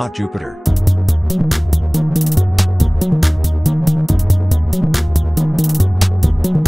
Hot Jupiter.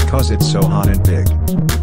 Cause it's so hot and big.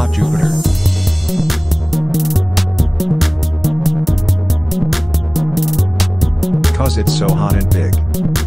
Hot Jupiter. Cause it's so hot and big.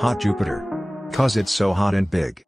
Hot Jupiter. Cause it's so hot and big.